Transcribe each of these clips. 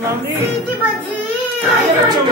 सुनाओ दी आइए बच्चों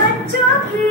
बच्चों की।